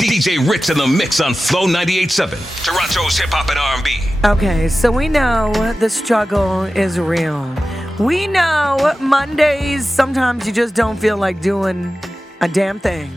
DJ Ritz in the mix on Flow 98.7, Toronto's hip hop and R&B. Okay, so we know the struggle is real. We know Mondays, sometimes you just don't feel like doing a damn thing.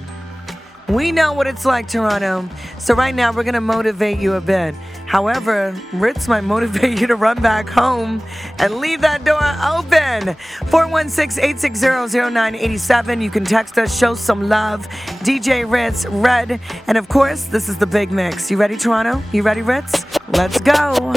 We know what it's like, Toronto. So right now, we're to motivate you a bit. However, Ritz might motivate you to run back home and leave that door open. 416 860 0987. You can text us, show some love. DJ Ritz, Red. And of course, this is the big mix. You ready, Toronto? You ready, Ritz? Let's go.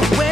The west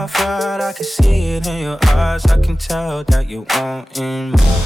off I can see it in your eyes. I can tell that you wanting more.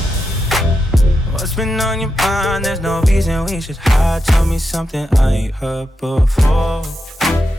What's been on your mind? There's no reason we should hide. Tell me something I ain't heard before.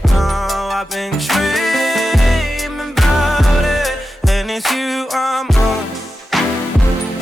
Oh, I've been dreaming about it, and it's you I'm on.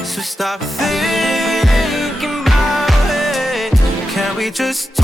So stop thinking about it. Can we just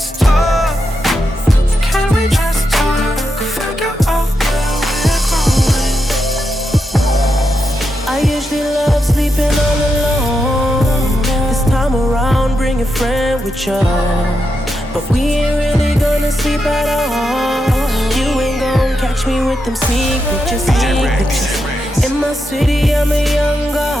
But we ain't really gonna sleep at all. You ain't gonna catch me with them sneak sneak. In my city, I'm a young god.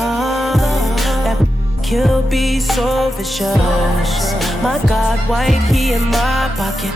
Kill be so vicious. My God, white, he in my pocket.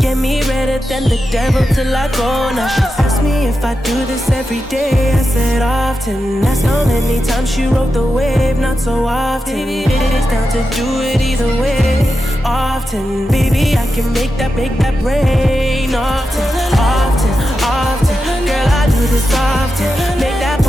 Get me redder than the devil till I go. Now she asked me if I do this every day. I said often. That's how many times she rode the wave, not so often. It's down to do it either way. Often, baby, I can make that, make that rain. Often, often, often. Girl, I do this often. Make that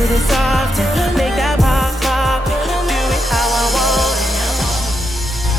do this often. Make that pop, pop, do it how I want it.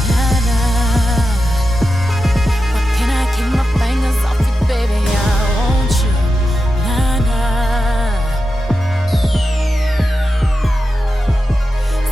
Nah, nah. Why can't I keep my fingers off you, baby? I want you. Nah, nah.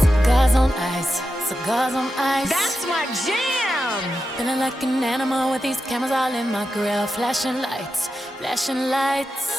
Cigars on ice, cigars on ice. That's my jam. Feeling like an animal with these cameras all in my grill. Flashing lights, flashing lights.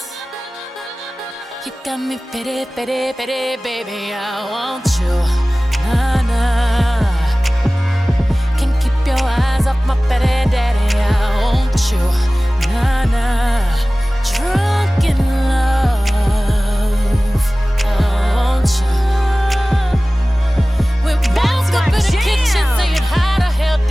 You got me pity, pity, pity, baby. I want you.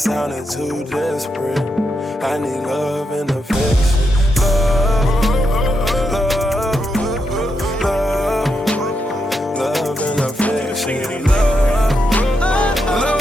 sounded too desperate. I need love and affection. Love, love, love, love and affection. Love. love.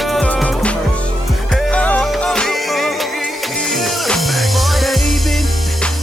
Baby,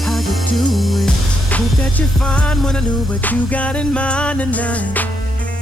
how you doing? Hope that you're fine when I what you got in mind tonight.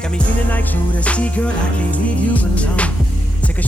Got me feeling like Judas. Girl, I can't leave you alone.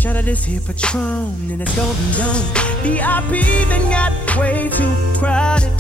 Shout of this here Patron and it's golden dome. VIP then got way too crowded.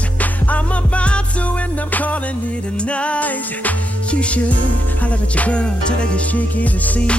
I'm about to end I'm calling it a night. You should holler at your girl, tell her you're shaking the scene.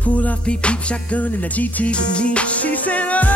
Pull off peep peep shotgun in the GT with me. She said, oh,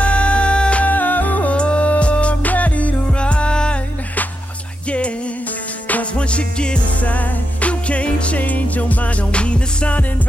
oh, I'm ready to ride. I was like, yeah. Cause once you get inside can't change your mind. Don't mean the sun and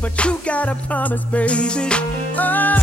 but you got a promise, baby. Oh.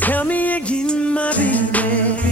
Tell me again, my baby.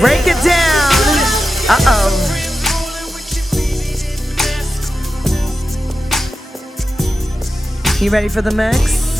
Break it down. Uh oh. You ready for the mix?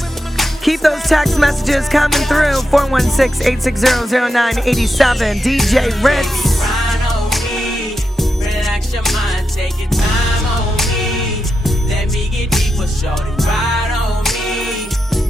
Keep those text messages coming through 416 860 0987. DJ Ritz.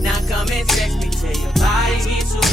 Now come and me till your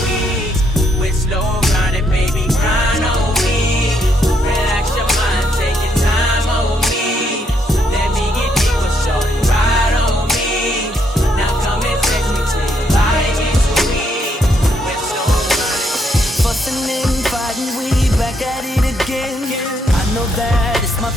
weak. Lord?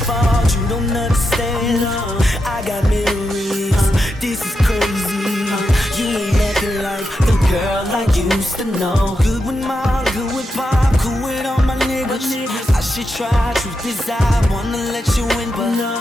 fault, you don't understand. No. I got memories, uh, this is crazy. Uh, you ain't acting like the girl I used to know. Good with my, good with pop, cool with all my niggas. I should try, truth is I wanna let you in, but no.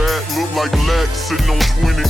fat, look like Lex, sitting on 28.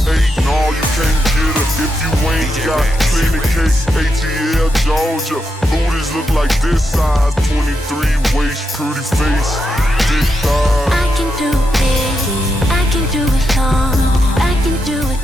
No, you can't get her if you ain't got plenty cake. ATL, Georgia, booties look like this size. 23 waist, pretty face, thighs. I can do it, I can do it. I can do it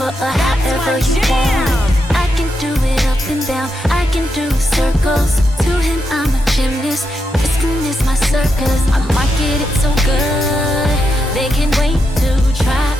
or however you want. I can do it up and down, I can do circles. To him, I'm a gymnast. This is my circus. I market it so good. They can wait to try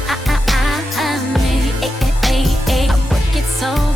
me. I work it so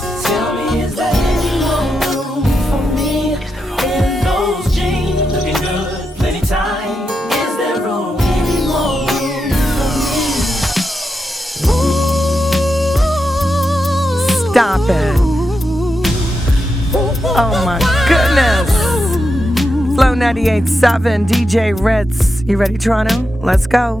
98.7 DJ Ritz. You ready, Toronto? Let's go.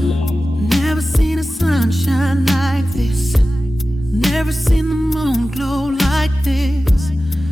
Never seen a sunshine like this. Never seen the moon glow like this.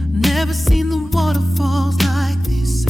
Never seen the waterfalls like this.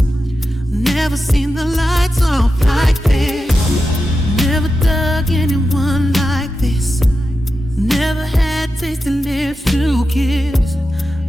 Never seen the lights off like this. Never dug anyone like this. Never had lips to kiss.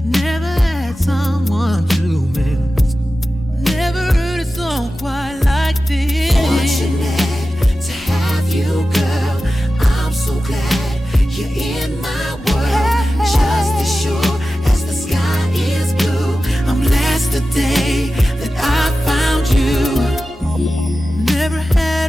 Never had someone.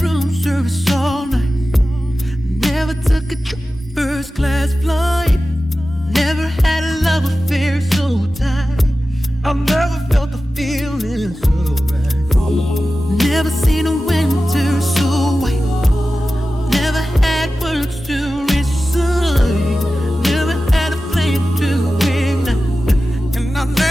room service all night. Never took a trip, first class flight. Never had a love affair so tight. I've never felt the feeling so right. Never seen a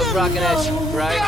girls rocking that shit, right?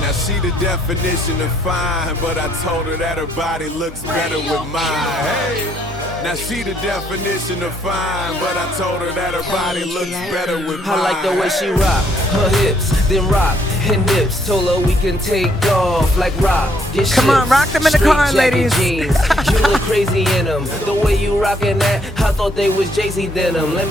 Now she the definition of fine, but I told her that her body looks better with mine. Hey. Now she the definition of fine, but I told her that her body looks better with mine. I like the way she rock her hips, then rock and dips. Told her we can take off like rock. Get Come on, rock them in the straight car, jacket ladies. Jeans. you look crazy in them. The way you rockin' that, I thought they was Jay-Z denim. Let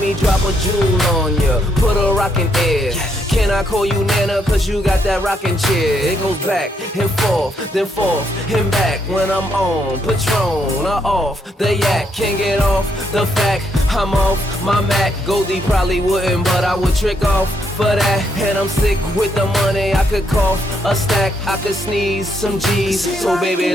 me drop a jewel on ya, put a rockin' air. Can I call you Nana? Cause you got that rockin' chair. It goes back and forth, then forth and back when I'm on. Patron or off the yak. Can't get off the fact I'm off my Mac. Goldie probably wouldn't, but I would trick off for that. And I'm sick with the money. I could cough a stack, I could sneeze some G's. So baby,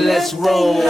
let's roll.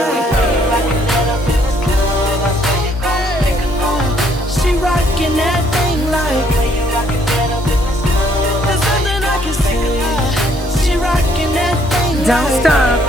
Don't stop.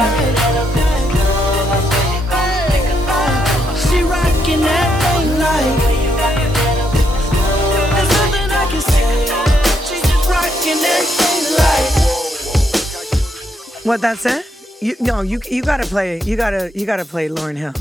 She that thing like There's nothing I can say. She just rockin' that thing like What that's it? You no, you you gotta play. You gotta you gotta play Lauryn Hill.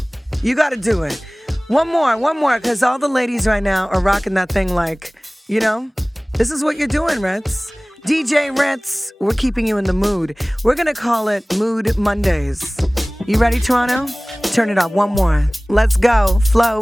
You gotta do it. One more, one more, because all the ladies right now are rocking that thing like, you know, this is what you're doing, Ritz. DJ Ritz, we're keeping you in the mood. We're gonna call it Mood Mondays. You ready, Toronto? Turn it up. One more. Let's go. Flow.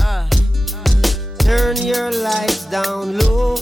Uh, turn your lights down low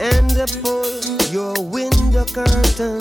and pull your window curtain.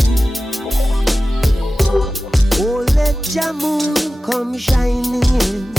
Oh, let your moon come shining in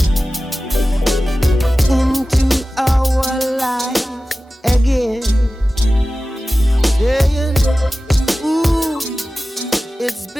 into our life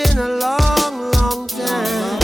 been a long, long time.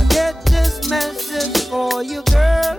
I get this message for you, girl.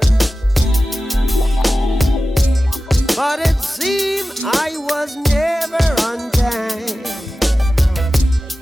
But it seemed I was never on time.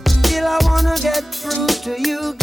Still, I wanna get through to you,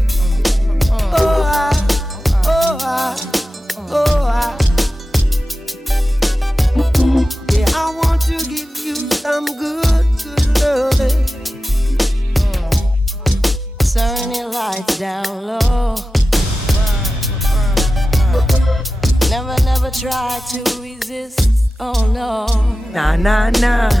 Nah, nah,